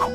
ค่ะ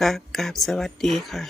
กราบกราบสวัสดีค่ะ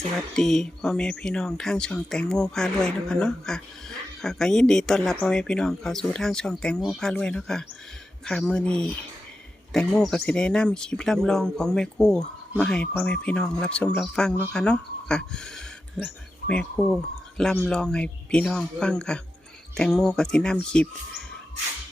สวัสดีพ่อแม่พี่น้องทางช่องแตงโมพารวยเนาะคะเนาะค่ะ ค่ะก็ยินดีต้อนรับพ่อแม่พี่น้องเข้าสู่ทางช่องแตงโมพารวยเนาะค่ะ ค่ะมื้อนี้แตงโมก็สิได้นำคลิปลำลองของแม่คู่ มาให้พ่อแม่พี่น้องรับชมรับฟังเนาะค่ะเนาะค่ะ แม่คู่ ลำลองให้พี่น้องฟังค่ะ แตงโมก็สินำคลิป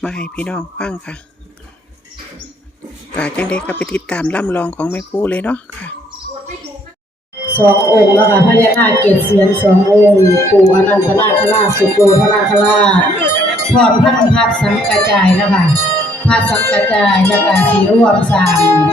มาให้พี่น้องฟังค่ะก็จังได้ก็ไปติดตามลำลองของแม่คู่เลยเนาะค่ะสององค์แล้วค่ะพญานาคเกศเสียนสององค์ปู่อนันตนาคราชสุโธพนาคราชพร้อมทั้งพัดสังกระจายนะคะพัดสังกระจายแล้วก็สีร่วมสาม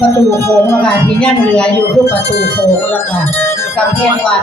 ประตูโค้งแล้วค่ะที่ยังเหลืออยู่คือประตูโค้งแล้วค่ะ กำแพงวัด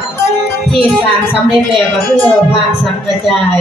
ที่สร้างสำเร็จแล้วก็คือพัดสังกระจาย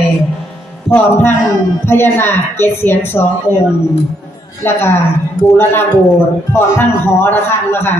พร้อมทั้งพญานาคเกศเสียนสององค์แล้วก็บูรณาโบสถ์พร้อมทั้งหอระฆังแล้วค่ะ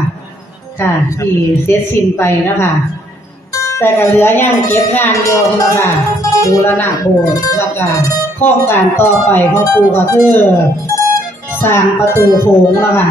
ค่ะที่เสร็จสิ้นไปนะคะแต่ก็เหลือยังเก็บงานอยู่นะคะบูรณะโบสถ์แล้วก็โครงการต่อไปของครูก็คือสร้างประตูโขงแล้วค่ะ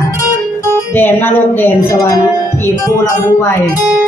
แดนนรกแดนสวรรค์ที่ครูรับรู้ไว้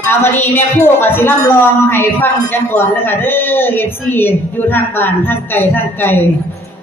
เอาวันนี้แม่ครูก็สิร่ำลองให้ฟังจังก่อนนะคะเด้อเอฟซีอยู่ทางบ้านทางไกลทางไกล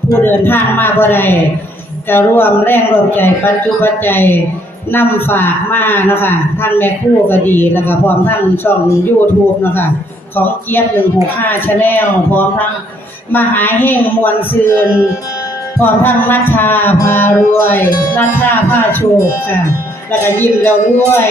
ผู้เดินทางมาบ่ได้จะร่วมแรงร่วมใจปัจจุปัจจัยนำฝากมานะคะท่านแม่คู่ก็ดีแล้วก็พร้อมทั้งช่อง YouTube เนาะคะของเจี๊ยบ165 Channel พร้อมทั้งมหาเฮงมวลซืนพร้อมทั้งนัชชาพารวยนัชชาผ้าโชคค่ะ แล้วก็ยิ้มแล้วรวย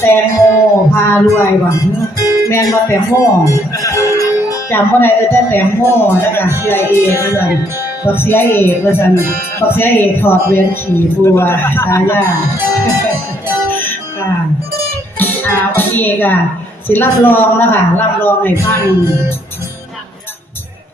แตงโมพารวยหวังแม่นมาแตงโมจำว่าไดเออแต่แตงโมแล้วก็เสียเอกนั่นเลยบักเสียเอกว่าซั่นบักเสียเอกถอดเวียนขี่บัวตายาค่ะอ่าวันนี้ก็สิรับรองแล้วค่ะรับรองในพัน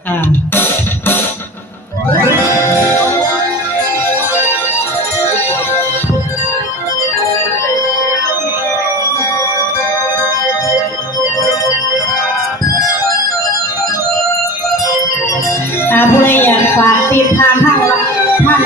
ค่ะ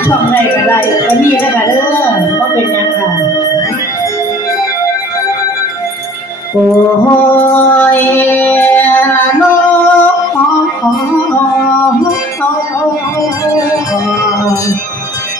ช่องไหนก็ได้ก็มีก็ได้เด้อก็เป็นยังค่ะโอ้ยน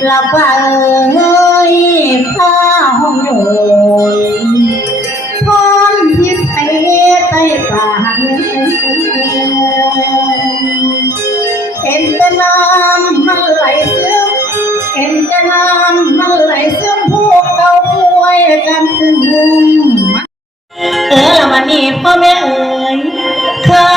กลาไปเอ้ยผ้าห้องโย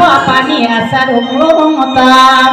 ล่าพ่อปานี่สะดุ้งลงตาม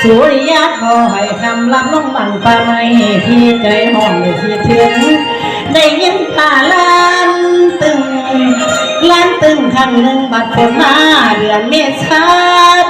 สุริยะขอให้คำรับลงบังปาไม่ที่ใจห้องได้คิดถึงได้ยินป่าลานตึงลานตึงครั้งหนึ่งบัดฝนมาเดือนเมษา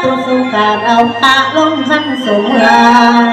ตุสุกาเอาพระลงทันสงราน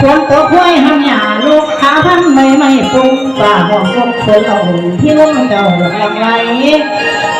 ฝนตกห้วยห้ามหยาลูกขาพันไม่ไม่ปุ้งป่าห้องกบเคยเอาที่ลงเจ้าหลังไหล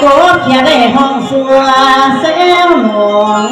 กบเขียได้ห้องสัวเซลหนอง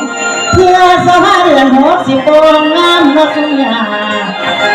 เพื่อสภาเรือนหกสิบโองงามนกสุญา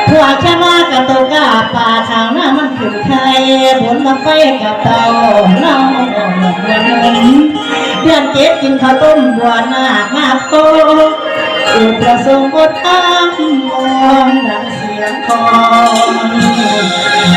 พวกชนะกับตัวกาป่าชาวนามันขึ้นไทยผลมาไฟกับเตาเน่าเดือนเดือนเจ็ดกินข้าวต้มบัวหน้ามาโตอุประสมบทตั้งมองดังเสียงคอน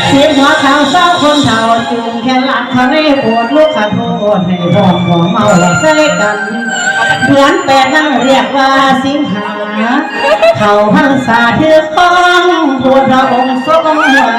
เสียงหัวขาวเศร้าคนเฒ่าจูงแค่หลังเขาได้ปว ดลูกขัดโทษให้พร้อมหัวเมาใส่กัน เหมือนแปดนั่งเรียกว่าสิงหา เขาพันษาเทือกคองปวดพระองค์ทรงไว้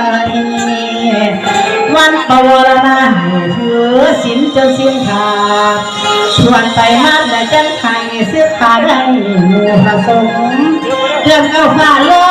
วันปวารณาถือสินเจ้าสินขาชวนไปมาแต่จันไข่เสื้อขาได้หมู่ผสมเรื่องเอาผ้าลง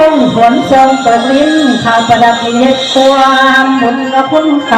วันตรงฝนทรงตกลิ้นข่าวประดับเฮ็ดความบุญกับคุณคำ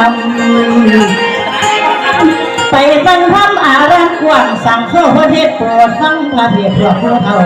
ไปบรรพมอารักกว้างสั่งเข้าประเทศโปรดฟังพระเพียรพวกพวกเขา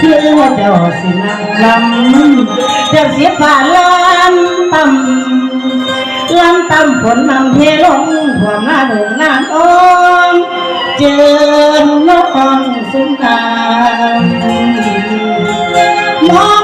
ที่เเจ้าสินังลำเจ้าเสียผ่านลำต่ำลำตำฝนนำเทลงท่วหน้าดงน้ำอ้อมเจอน้องสุนทรมอง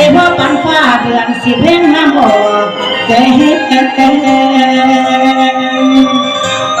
ไปใส่พ่อปันฟ้าเดือนสิเพ่งห้ามออกใจแก่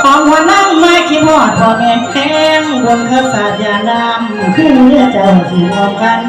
ของว่านั่งมาคิดฮอดพอแม่แข้งบนข้าสาดยาดำขึ้นเรือเจ้าที่มองกัน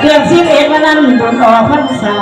เดือนสิบเอ็ดวันนั้นบนออกพรรษา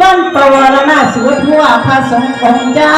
วันปวารณาสวดทั่วพระสงฆ์องค์เจ้า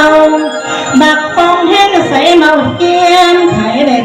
บักฟองแห้งใสเมาเกียนไข่ได้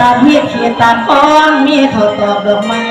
ตามเฮียเขียตามอ้อนมีเขาตอกดอกไม้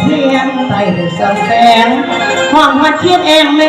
เพียงไต่ได้สองแสงห้องมาคิดเองแม่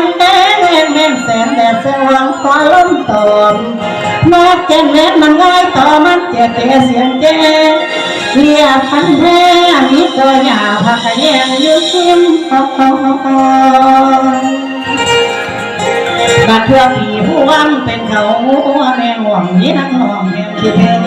งแม่งแม่งแม่งแสนแดดสว่างฟ้าล้มตอมมาแก่นแม่มันง่ายต่อมันเจ็บเสียงแจ้เรียกพันแท้มีตัวหยาผักแยงอยู่ซิมอ๋อบัดเพื่อผีผู้วังเป็นเขาแม่ห่วงนี้นักห่วงแม่คิดถึง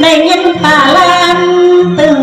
ได้ยินข่าลันตึง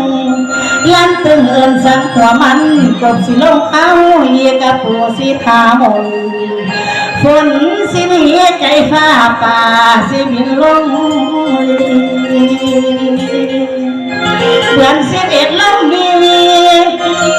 ลันตึงเอินสังหัวมันกบสิลงเอาเยียกับปูสิทามนฝนสิหนีใจฟ้าป่าสิบินลงเดือนสิบเอ็ดลงมี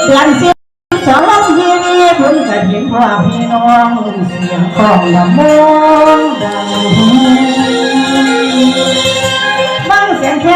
เดือนสิบสองลมทีวีพุ่นกระถิ่นพ่อพี่น้องเสียงของลำมงดัง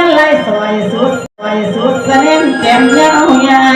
งเสียสวยสุดสวยสุดสะเน่นแก้มยาวใหญ่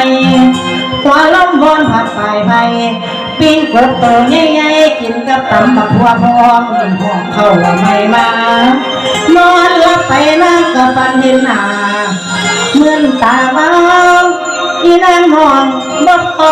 หัวลมบนผักไปไปปิ้งกบโตใหญ่ๆกินกับตำบักหัวพองหอมเข้าว่าไม่มานอนหลับไปนั่งกับปันเห็นหนาเมื่อนตาเบาอีนางมองบ่พอ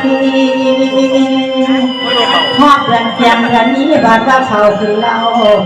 ทีหอบเรือนเพียงเรือนนี้บาดว่าเขาคือเรา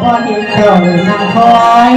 พอเห็นเจ้านางคอย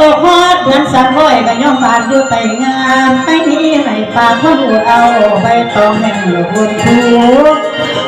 ตกฮอดเดือนสักร้อยก็ย่อมบาดอยู่ไปงานให้นี้ให้ปากคนอูเอาไปตองแห่งหลวงบุญคู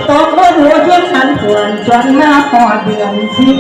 ตกบนหัวเทียมขันขวนจนมาพอดเดือนสี่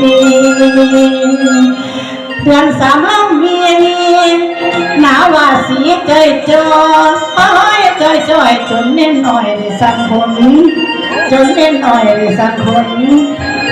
เดือนสามห้องมีหนาวว่าสีใจจอยจอยจอยจนเน้นหน่อยสักคนจนเน้นหน่อยสักคน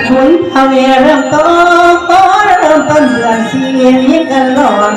คุณพาเวเริ่มต้นเริ่ มต้นเดือนสี่นี้กันหลอน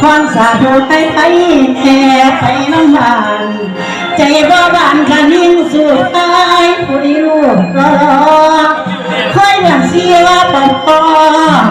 ความสาธุไปไปแห่ไปน้ำบาน ใจบ่บานกันยิ่งสุดท้ายผู้ดีลูกรอเคยเดือนสียว่าปอบปอ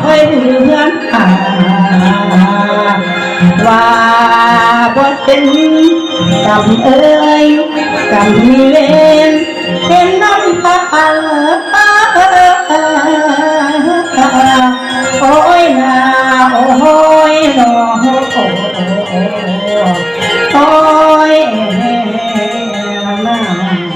เคยดือเพื่อนหาว่าบ่เป็นกำเอ้ยกำมีเว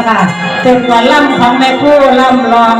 นไปแล้วค่ะเป็นวันล่ำของแม่คู่ล่ำลอง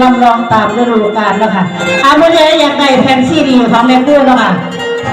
ล่ำลองตามฤดูกาลแล้วค่ะอาเมื่อไรอยากได้แผ่นซีดีของแม่คู่แล้วค่ะ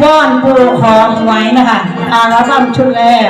ว่อนปูของไว้นะคะอาราบัมชุดแรก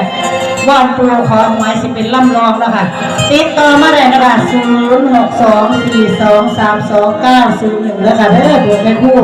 ว่อนปูของไว้สิเป็นล่ำลองแล้วค่ะติดต่อมาได้นะคะศูนย์หกสองสี่สองสามสองเก้าศูนย์หนึ่งแล้วค่ะเด้อเบอร์แม่คู่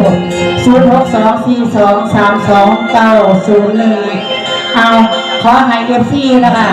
ศูนย์หกสองสี่สองสามสองเก้าศูนย์หนึ่งเอา ขอให้เอฟซีนะคะ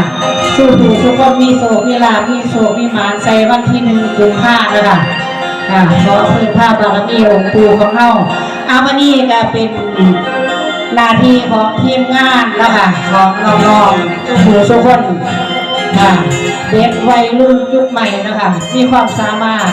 สู้ถูกทุกคนมีโศกมีลาภมีโศกมีหมานใส่วันที่หนึ่งกุมภานะคะอ่าขอพื้นผ้าบารมีองค์ปู่ของเฮาอาวันนี้ก็เป็นหน้าที่ของทีมงานนะคะของน้องๆทุกผู้ทุกคนค่ะเด็กวัยรุ่นยุคใหม่นะคะมีความสามารถ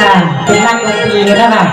ค่ะเป็นนักดนตรีนะคะ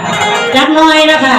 จักน้อยนะคะ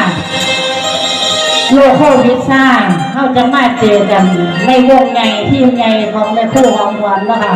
โลกโควิดซ่าเขาจะมาเจอกันในวงใหญ่ที่ใหญ่ของในคู่หอมหวานแล้วค่ะ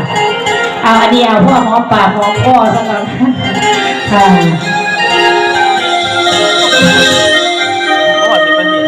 เอาอันเดียวพ่อหอมปากหอมคอซะก่อนค่ะก็ว่าสิบนาที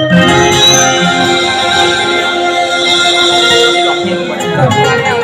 ลองเพลงก่อนค่ะ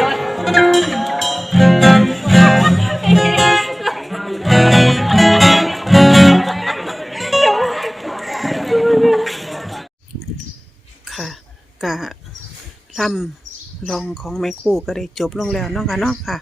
ล่ำลองของแม่คู่ก็ได้จบลงแล้วเนาะค่ะเนาะค่ะ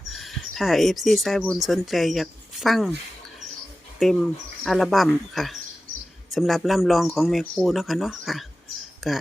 ถ้าเอฟซีสายบุญสนใจอยากฟังเต็มอัลบั้มค่ะสำหรับล่ำลองของแม่คู่เนาะค่ะเนาะค่ะกะ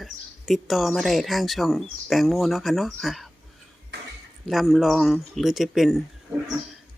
ติดต่อมาได้ทางช่องแตงโมเนาะค่ะเนาะค่ะลำลองหรือจะเป็น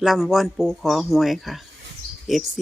ลำว่อนปูขอหวยค่ะ FC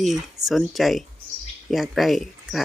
สนใจ อยากได้ค่ะ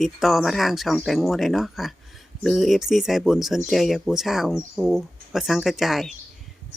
ติดต่อมาทางช่องแตงโมได้เนาะค่ะ หรือเอฟซีสายบุญสนใจอยากบูชาองค์ปูพระสังกระจาย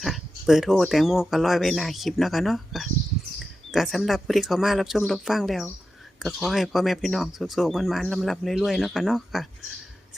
ค่ะ เปิดโทรแตงโมก็ร้อยไว้หน้าคลิปเนาะค่ะเนาะค่ะก็สำหรับผู้ที่เขามารับชมรับฟังแล้ว ก็ขอให้พ่อแม่พี่น้องสุขๆมันๆลำๆรวยๆเนาะค่ะเนาะค่ะ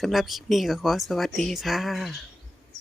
สำหรับคลิปนี้ก็ขอสวัสดีค่ะ